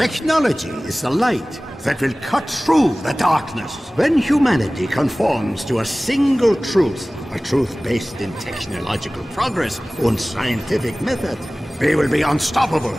Technology is the light that will cut through the darkness. When humanity conforms to a single truth, a truth based in technological progress and scientific method, we will be unstoppable.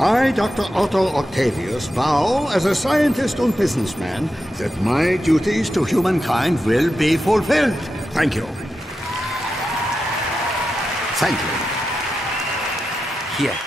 I, Dr. Otto Octavius, vow as a scientist and businessman that my duties to humankind will be fulfilled. Thank you. Thank you. Yeah,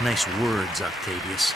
nice words, Octavius.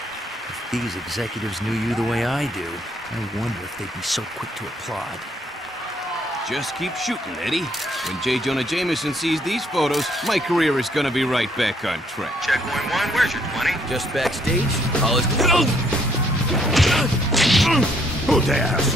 If these executives knew you the way I do, I wonder if they'd be so quick to applaud. Just keep shooting, Eddie. When J. Jonah Jameson sees these photos, my career is gonna be right back on track. Checkpoint one, where's your 20? Just backstage, all is... Who dares?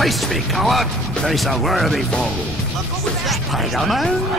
Face me, coward! Face a worthy foe. Spider-Man?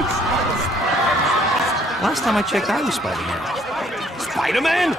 Last time I checked, I was Spider-Man. Spider-Man?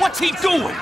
What's he doing?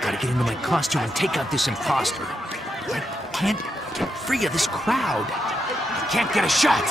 Gotta get into my costume and take out this imposter. I can't get free of this crowd. I can't get a shot.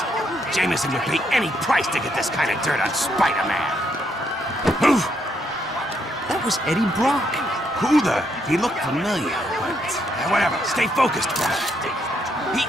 Jameson would pay any price to get this kind of dirt on Spider-Man. That was Eddie Brock. Who the? He looked familiar, but... Uh, whatever, stay focused, Brock. He...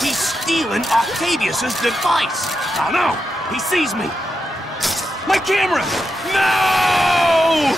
He's stealing Octavius's device! Oh no! He sees me! My camera! No!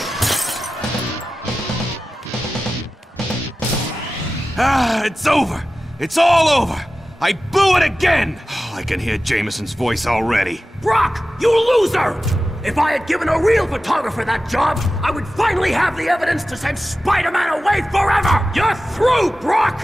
Ah, it's over! It's all over! I blew it again! Oh, I can hear Jameson's voice already. Brock, you loser! If I had given a real photographer that job, I would finally have the evidence to send Spider-Man away forever! You're through, Brock!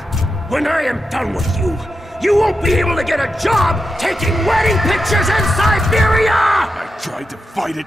When I am done with you, you won't be able to get a job taking wedding pictures in Siberia! I tried to fight it.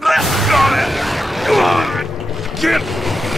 Left on it. Can't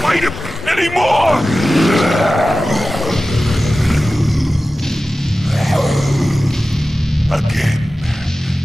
fight him anymore. Again,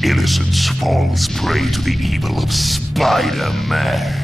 innocence falls prey to the evil of Spider-Man.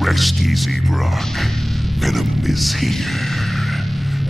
Rest easy, Brock. Venom is here.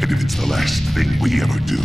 And if it's the last thing we ever do,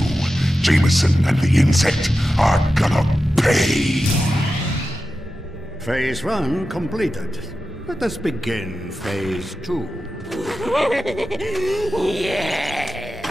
Jameson and the insect are gonna pay. Phase one completed. Let us begin phase two. Yeah!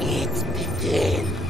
It begins.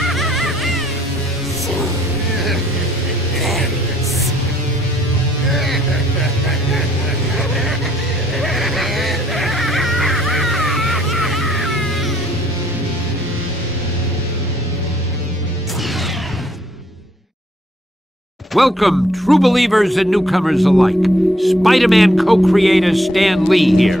Welcome, true believers and newcomers alike. Spider-Man co-creator Stan Lee here.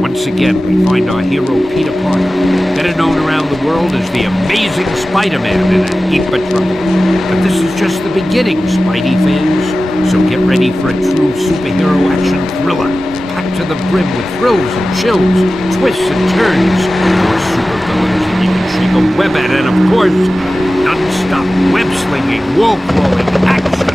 Once again, we find our hero Peter Parker, better known around the world as the Amazing Spider-Man in a heap of trouble. But this is just the beginning, Spidey fans. So get ready for a true superhero action thriller, packed to the brim with thrills and chills, twists and turns, more supervillains than you can shake a web at, and of course, non-stop web-slinging, wall-crawling action.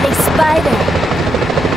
Hey, Spider.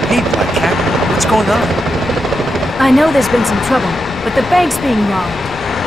Hey, Black Cat, what's going on? I know there's been some trouble, but the bank's being robbed.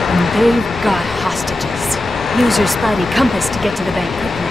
And they've got hostages. Use your Spidey compass to get to the bank quickly.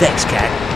Thanks, Cat.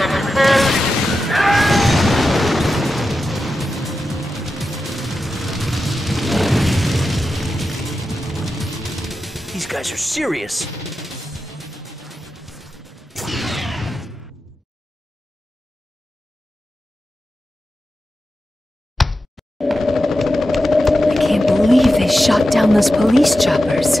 Those police choppers.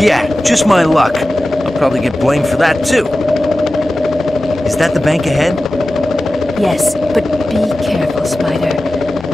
Yeah, just my luck. I'll probably get blamed for that too. Is that the bank ahead? Yes, but be careful, Spider.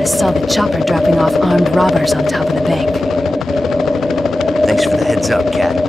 I saw the chopper dropping off armed robbers on top of the bank. Thanks for the heads up, Cat.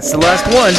That's the last one.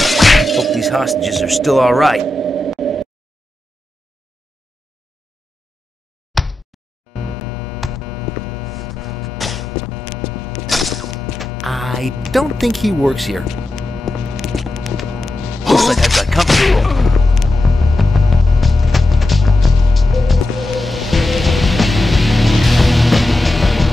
Hope these hostages are still all right. I don't think he works here.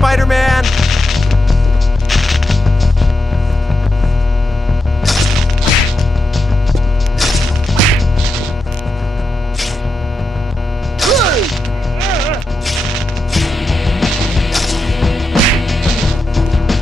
Spider-Man!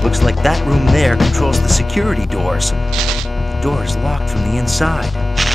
Looks like that room there controls the security doors. The door is locked from the inside.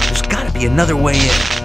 There's gotta be another way in.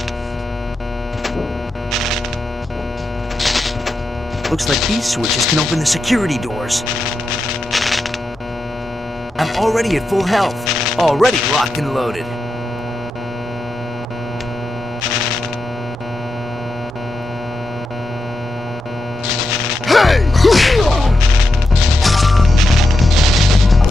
Looks like these switches can open the security doors. I'm already at full health. Already locked and loaded.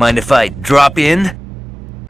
Mind if I drop in?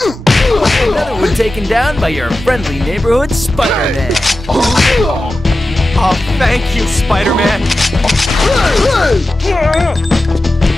Another one taken down by your friendly neighborhood Spider-Man. Oh, thank you, Spider-Man!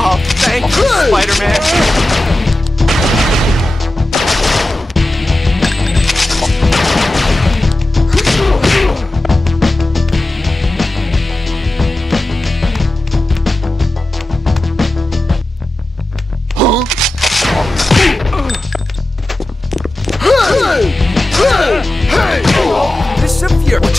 Oh, thank you, Spider-Man!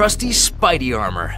Trusty Spidey armor.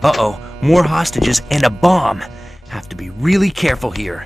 Uh-oh, more hostages and a bomb. Have to be really careful here.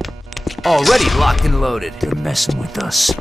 Already locked and loaded. They're messing with us.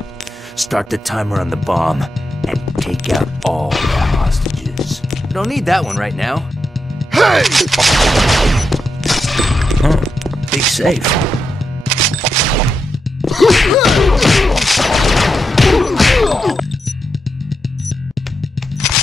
Start the timer on the bomb and take out all the hostages. Don't need that one right now. Hey! Huh. Big safe.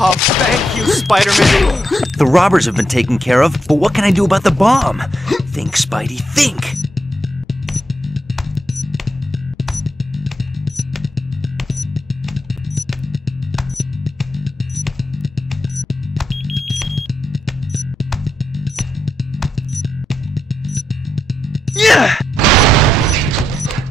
Oh, thank you, Spider-Man. The robbers have been taken care of, but what can I do about the bomb? Think, Spidey, think!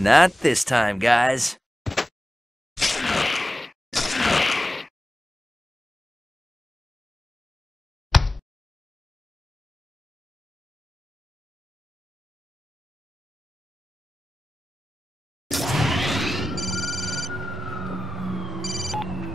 Not this time, guys.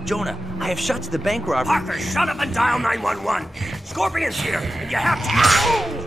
Jonah, I have shot to the bank robber. Parker, shut up and dial 911. Scorpion's here, and you have to...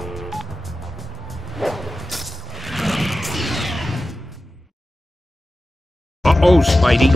Uh-oh, Spidey.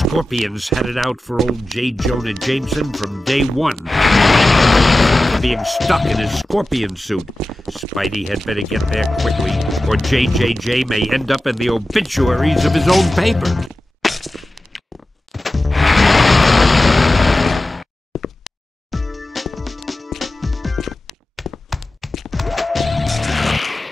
Scorpions headed out for old J. Jonah Jameson from day one. Being stuck in his scorpion suit. Spidey had better get there quickly, or JJJ may end up in the obituaries of his own paper.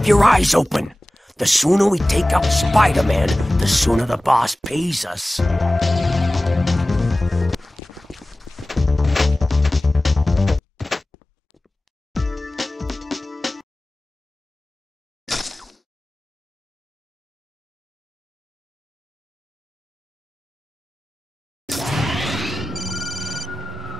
Keep your eyes open. The sooner we take out Spider-Man, the sooner the boss pays us.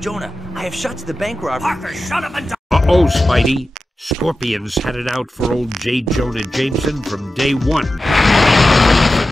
Jonah, I have shot to the bank robber. Parker, shut up and. Uh-oh, Spidey. Scorpions had it out for old J. Jonah Jameson from day one.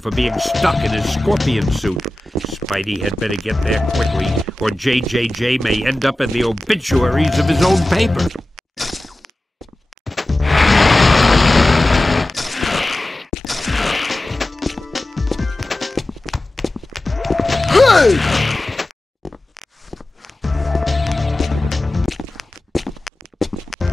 For being stuck in his scorpion suit. Spidey had better get there quickly, or JJJ may end up in the obituaries of his own paper.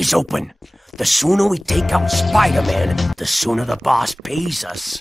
Eyes open. The sooner we take out Spider-Man, the sooner the boss pays us.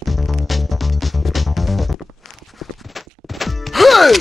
Hey!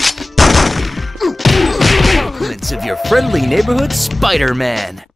Of your friendly neighborhood Spider-Man.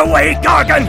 Away, Gargan!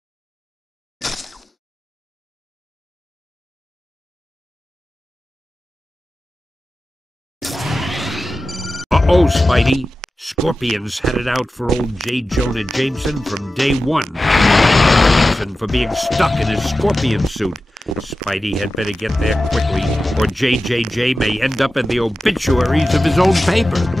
Uh-oh, Spidey. Scorpions headed out for old J. Jonah Jameson from day one. Jameson for being stuck in his scorpion suit. Spidey had better get there quickly, or JJJ may end up in the obituaries of his own paper.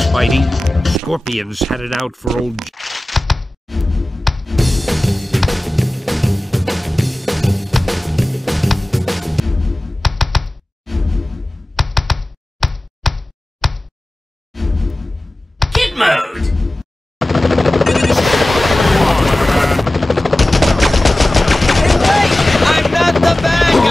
Spidey. Scorpions headed out for old...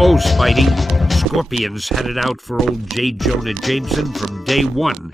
Uh-oh, Spidey. Scorpions headed out for old J. Jonah Jameson from day one.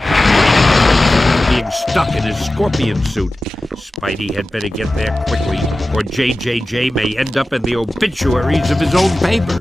Being stuck in his scorpion suit. Spidey had better get there quickly, or JJJ may end up in the obituaries of his own paper.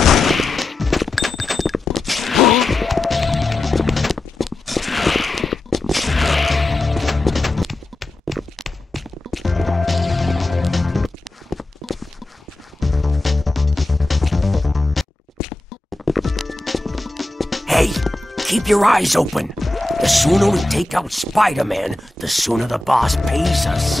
Keep your eyes open. The sooner we take out Spider-Man, the sooner the boss pays us.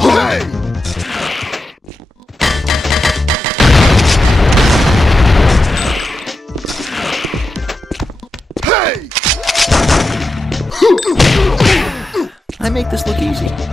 Hey! Hey! I make this look easy.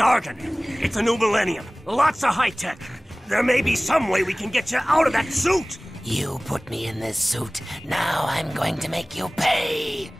Gargan, it's a new millennium. Lots of high tech. There may be some way we can get you out of that suit. You put me in this suit. Now I'm going to make you pay.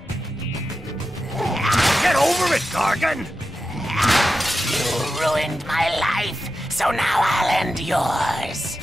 Get over it, Gargan. You ruined my life, so now I'll end yours.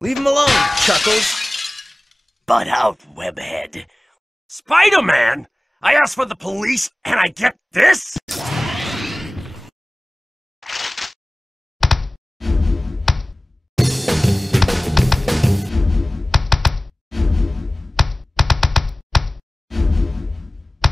Leave him alone, Chuckles. Butt out, webhead. Spider-Man? I asked for the police, and I get this?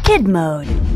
Kid mode.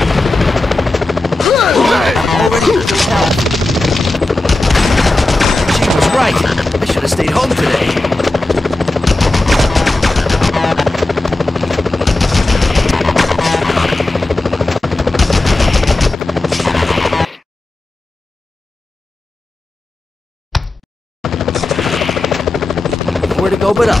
To up.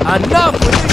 Enough with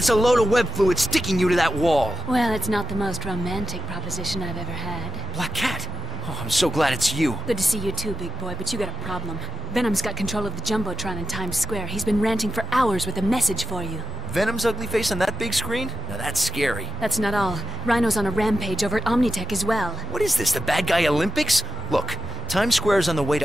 it's a load of web fluid sticking you to that wall. Well, it's not the most romantic proposition I've ever had. Black Cat. Oh, I'm so glad it's you. Good to see you too, big boy, but you got a problem. Venom's got control of the Jumbotron in Times Square. He's been ranting for hours with a message for you. Venom's ugly face on that big screen? Now that's scary. That's not all. Rhino's on a rampage over at Omnitech as well. What is this, the bad guy Olympics? Look, Times Square's on the way to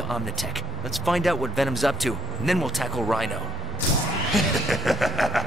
Omnitech. Let's find out what Venom's up to, and then we'll tackle Rhino.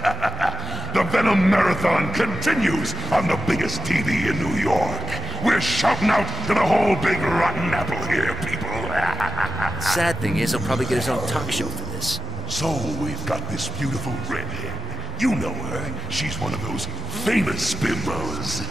The Venom Marathon continues on the biggest TV in New York. We're shouting out to the whole big rotten apple here, people. Sad thing is, he'll probably get his own talk show for this. So we've got this beautiful redhead. You know her. She's one of those famous bimbos.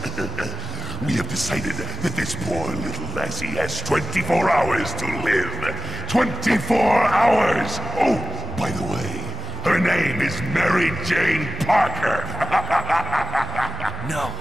we have decided that this poor little lassie has 24 hours to live. 24 hours! Oh, by the way, her name is Mary Jane Parker. no.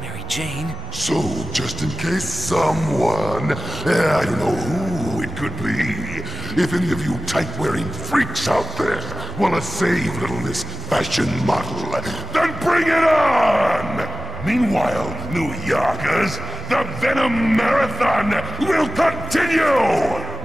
Mary Jane? So, just in case someone, eh, I don't know who it could be, if any of you tight-wearing freaks out there want to save little Miss Fashion Model, then bring it on! Meanwhile, New Yorkers, the Venom Marathon will continue!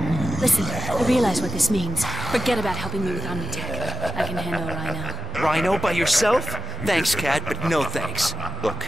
Listen, I realize what this means. Forget about helping me with Omnitech. I can handle Rhino. Rhino by yourself? Thanks, Cat, but no thanks. Look,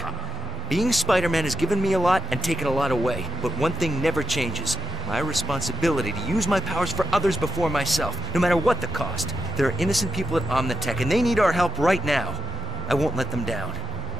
being Spider-Man has given me a lot and taken a lot away, but one thing never changes. My responsibility to use my powers for others before myself, no matter what the cost. There are innocent people at Omnitech, and they need our help right now. I won't let them down.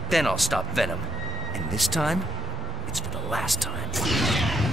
Then I'll stop Venom. And this time, it's for the last time.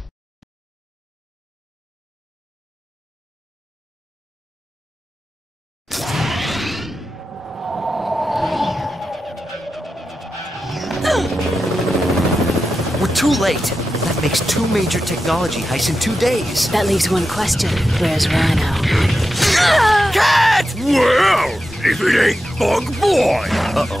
Technology heists in two days. That leaves one question. Where's Rhino? Cat! Well, if it ain't Bug Boy! Uh-oh.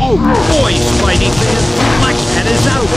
Oh boy, Spidey man! Black Cat is out!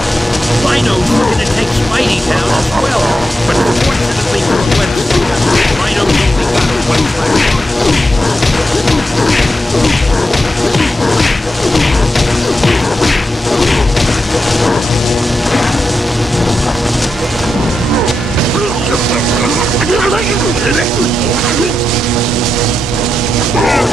Rhino's looking to take Spidey down as well, but fortunately for Gwen Rhino's only got one Uh-oh,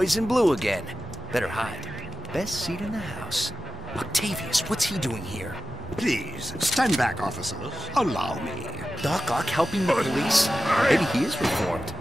boy's in blue again. Better hide. Best seat in the house. Octavius, what's he doing here? Please, stand back, officers. Allow me. Doc Ock helping the police? Maybe he is reformed.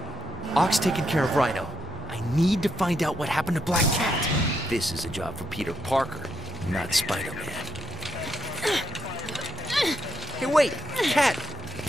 Ock's taking care of Rhino. I need to find out what happened to Black Cat. This is a job for Peter Parker, not Spider-Man. Hey, wait! Cat!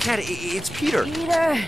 Cat, it's Peter! Peter,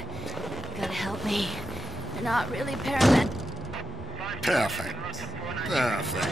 gotta help me. They're not really paramedics. Perfect. Perfect.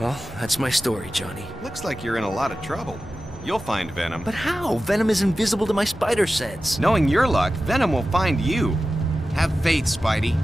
Well, that's my story, Johnny. Looks like you're in a lot of trouble. You'll find Venom. But how? Venom is invisible to my spider sense. Knowing your luck, Venom will find you. Have faith, Spidey.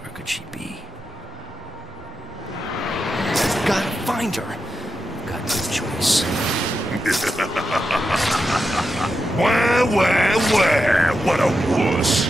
Where could she be? Gotta find her. Got no choice. Wah, wah, wah, what a wuss.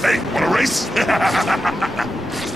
Hey, wanna race?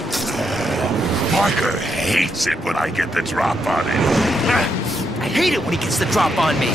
Parker hates it when I get the drop on him. I hate it when he gets the drop on me.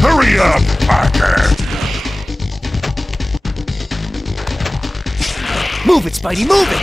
Hurry up, Parker! Move it, Spidey, move it!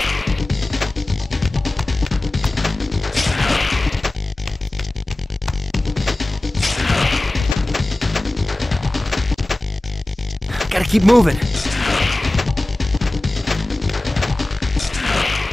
Gotta keep moving.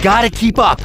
Gotta keep up.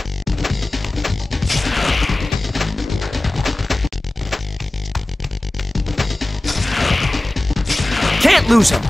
Can't lose him.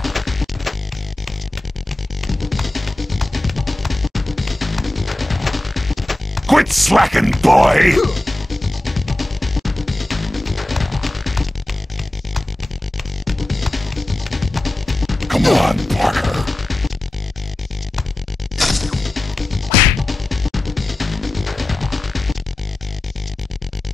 Quit slacking, boy!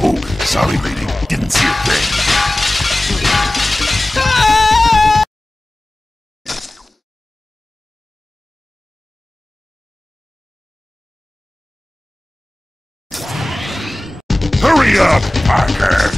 Oh, sorry, lady. Didn't see a thing. Hurry up, Parker!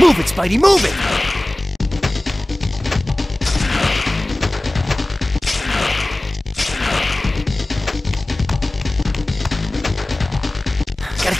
Move it, Spidey, move it!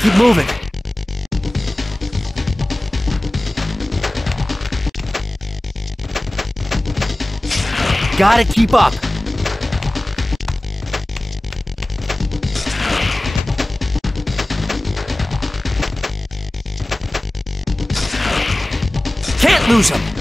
Keep moving. Gotta keep up. Can't lose him.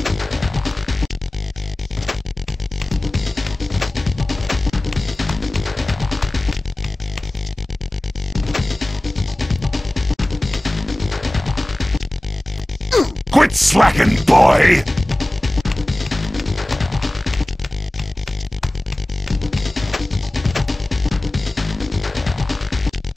Slacking, boy!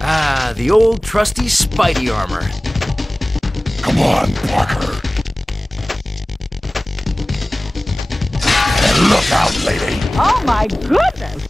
Ah, the old trusty Spidey armor. Come on, Parker. Look out, lady! Oh my goodness!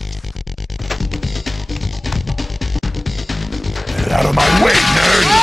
Get out of my way, nerd!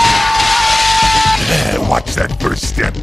Watch that first step,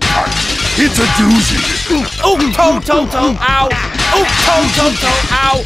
It's a doozy. Oh, toe, toe, toe, ow! Oh, toe, toe, toe, ow!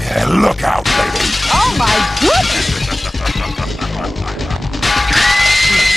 Eh, Look out, lady! Oh my goodness!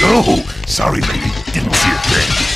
Oh, sorry, lady. Didn't see a thing.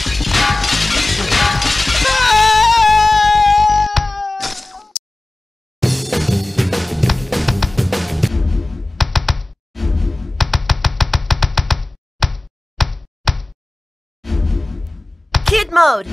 Mode!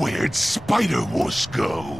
Where'd Spider Wuss go?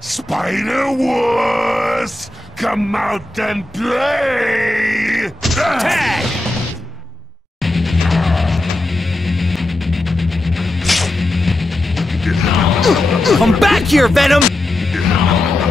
Spider Wuss! Come out and play! Tag! Come back here, Venom!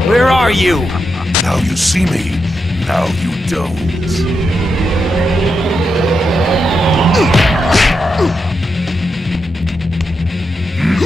Where are you? Now you see me, now you don't.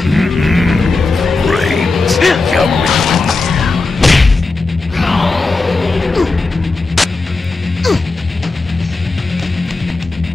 Brains,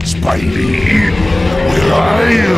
Spidey, where are you?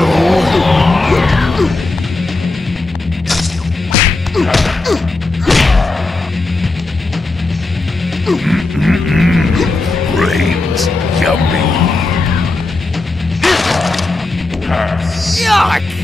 Yuck!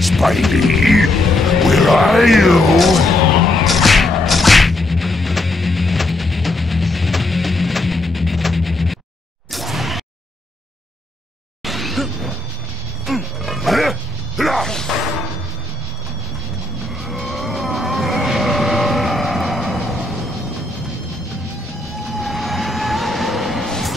Spidey, where are you?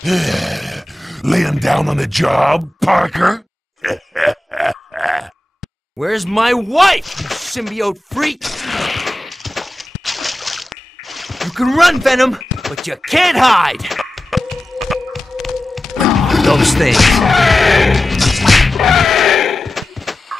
Laying down on the job, Parker? Where's my wife, you symbiote freak? You can run, Venom, but you can't hide! Those things.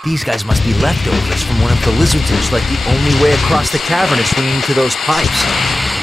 These guys must be leftovers from one of the lizards like the only way across the cavern is swinging to those pipes.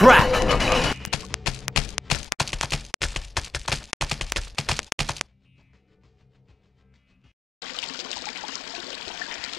Trap!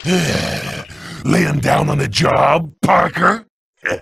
Laying down on the job, Parker?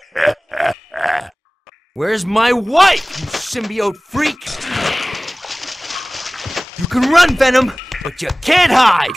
Where's my wife, you symbiote freak? You can run, Venom, but you can't hide!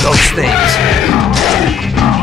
Those things.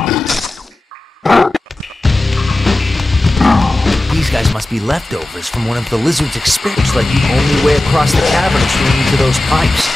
These guys must be leftovers from one of the lizard's experiments, like the only way across the cavern is to those pipes.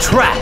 Trap!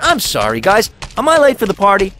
I'm sorry, guys. Am I late for the party?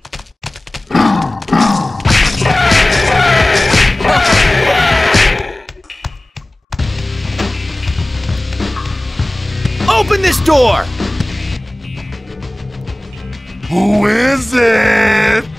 This door! Who is it?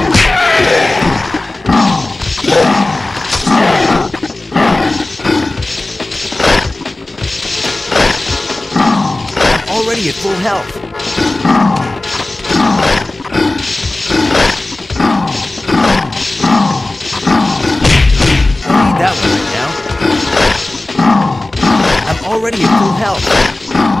already at full health.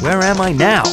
Where am I now?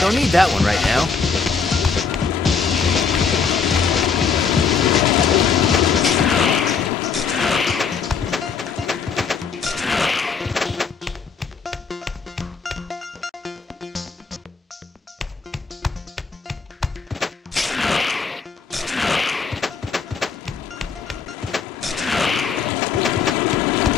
Don't need that one right now.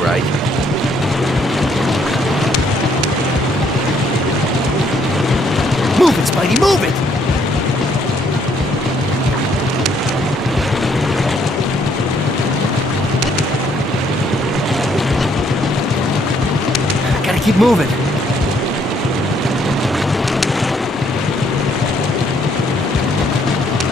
Right.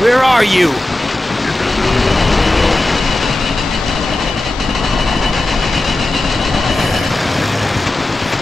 Where are you?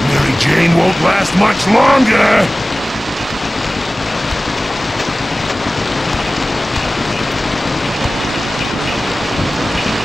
Mary Jane won't last much longer!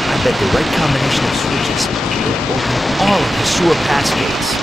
I bet the right combination of switches will open all of the sewer pass gates.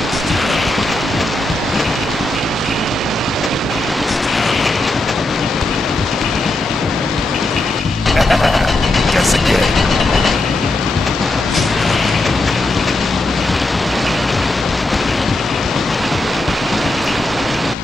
Guess again.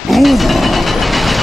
Ooh!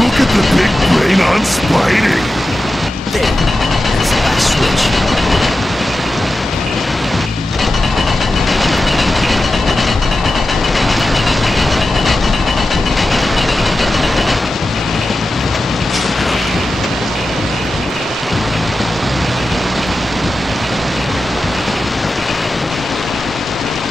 Look at the big brain on Spidey! There. That's the last switch.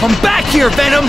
Come back here, Venom!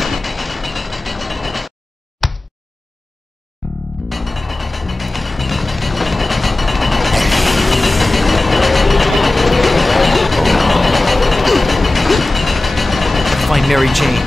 Find Mary Jane.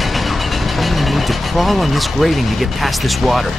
I need to crawl on this grating to get past this water.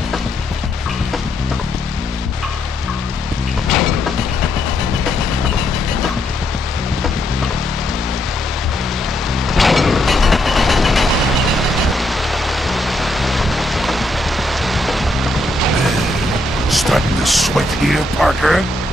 Parker?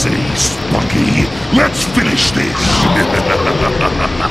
Say, Spunky? Let's finish this!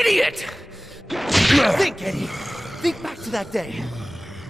idiot! Think, Eddie. Think back to that day.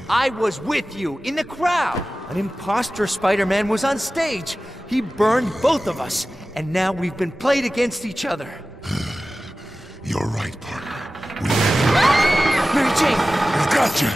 I was with you in the crowd. An imposter Spider-Man was on stage. He burned both of us, and now we've been played against each other. You're right, Parker. Mary Jane! I've got you.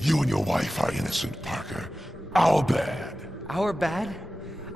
You and your wife are innocent, Parker. Our bad. Our bad?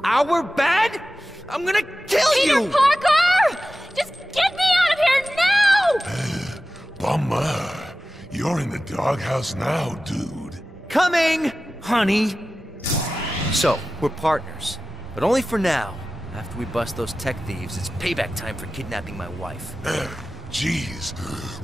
Our bad? I'm gonna kill Peter you! Parker! Just get me out of here now! Bummer. You're in the doghouse now, dude. Coming, honey. So, we're partners, but only for now. After we bust those tech thieves, it's payback time for kidnapping my wife. Eh, jeez,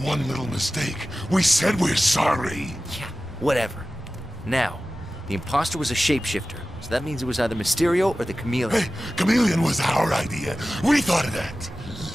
one little mistake. We said we're sorry. Yeah, whatever. Now, the imposter was a shapeshifter, so that means it was either Mysterio or the Chameleon. Hey, Chameleon was our idea. We thought of that.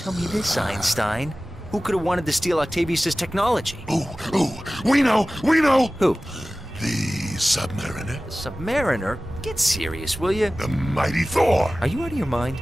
Tell me this, Einstein. Who could have wanted to steal Octavius' technology? Ooh, ooh, we know, we know. Who? The Submariner. The Submariner? Get serious, will you? The mighty Thor. Are you out of your mind?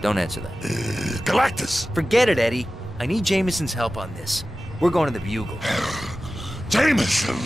Don't answer that. Uh, Galactus. Forget it, Eddie. I need Jameson's help on this. We're going to the Bugle. Jameson.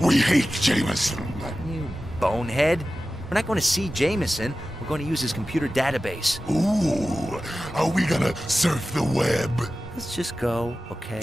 We hate Jameson. You bonehead. We're not going to see Jameson. We're going to use his computer database. Ooh, are we gonna surf the web? Let's just go, okay?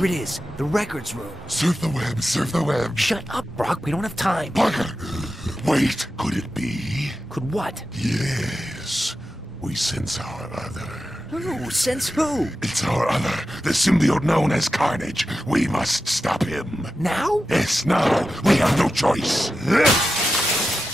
Here it is, the records room. Surf the web, surf the web. Shut up, Brock. We don't have time. Parker, wait, could it be? Could what? Yes, we sense our other. Who? Sense who? It's our other, the symbiote known as Carnage. We must stop him. Now? Yes, now. We have no choice.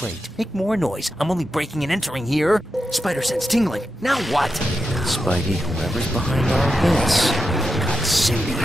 Great. Make more noise. I'm only breaking and entering here. Spider sense tingling. Now what? Spidey, whoever's behind all this. Symbiotes.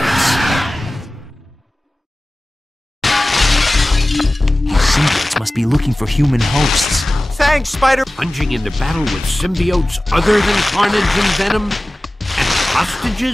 These symbiotes must be looking for human hosts. Thanks, Spider. Plunging into battle with symbiotes other than Carnage and Venom? And hostages?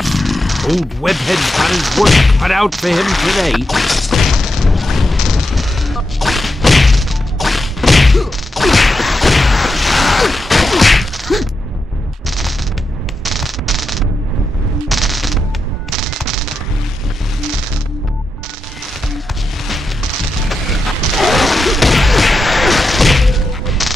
Old Webhead's got his work cut out for him today.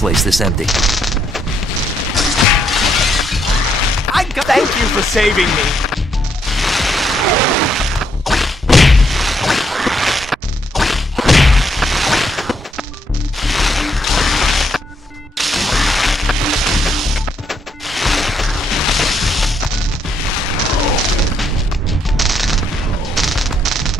Place this empty. I Thank you for saving me.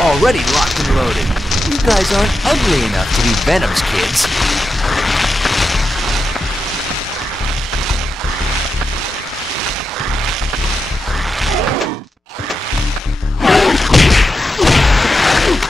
Already locked and loaded. You guys aren't ugly enough to be Venom's kids.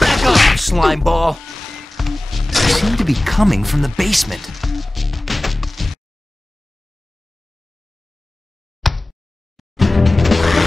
Back off, slime ball. They seem to be coming from the basement.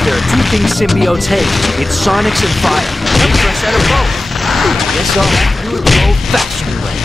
There are two things symbiotes hate. It's Sonics and fire. I'm fresh out of both. Guess I'll have to do it the old-fashioned way.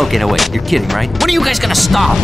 Okay, no wait, you're kidding, right? When are you guys gonna stop?